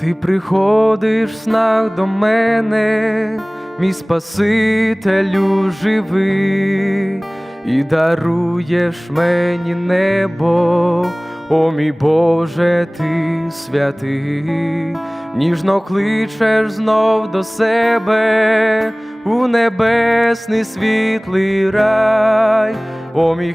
Ти приходиш в снах до мене, мій Спасителю живий, і даруєш мені небо, о мій Боже, ти святий, ніжно кличеш знов до себе у небесний світлий рай, о мій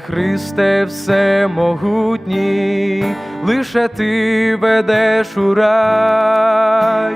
Христе, всемогутній, лише ти ведеш у рай.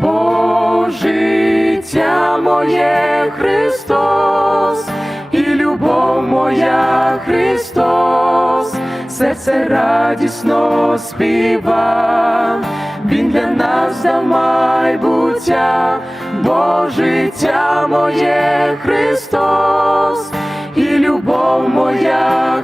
Бо життя моє Христос, і любов моя Христос, серце радісно співа, Він для нас дав майбуття, бо життя моє Христос, і любов моя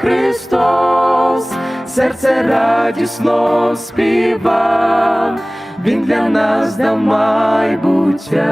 Христос, серце радісно співа, Він для нас дав майбуття.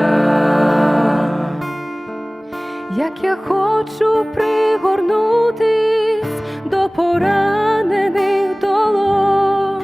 Як я хочу пригорнутись до поранених долонь,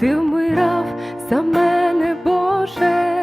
ти вмирав за мене, Боже,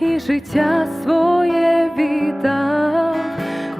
і життя своє віддав,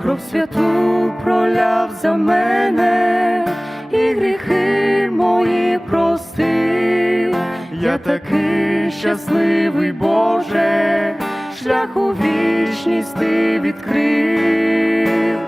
кров святу проляв за мене, і гріхи мої простив. Я такий щасливий, Боже, шлях у вічність ти відкрив,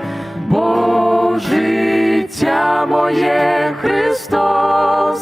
бо життя моє Христос,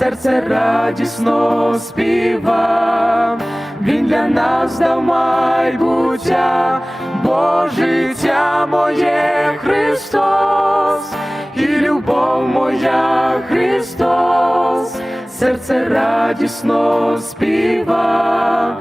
серце радісно співа, Він для нас дав майбуття, бо життя моє Христос, і любов моя Христос, серце радісно співа,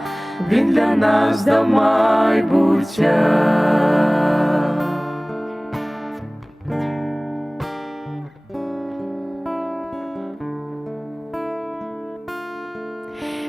Він для нас дав майбуття.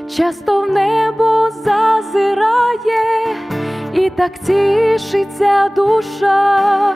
Часто в небо зазирає, і так тішиться душа,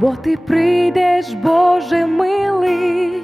бо ти прийдеш, Боже милий,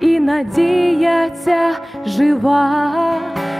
і надія ця жива.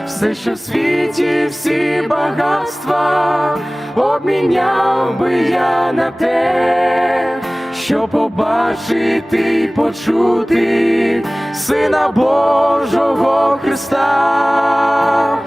Все, що в світі, всі багатства, обміняв би я на те, що побачити й почути Сина Божого Христа,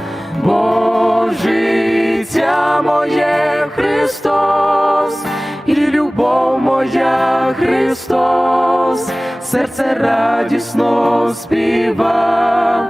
бо життя моє Христос, і любов моя Христос, серце радісно співа,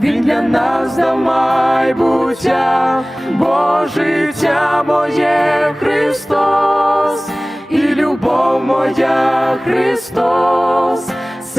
Він для нас дав майбуття, бо життя моє Христос, і любов моя Христос,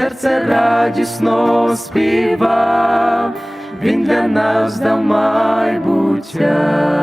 серце радісно співа, Він для нас дав майбуття.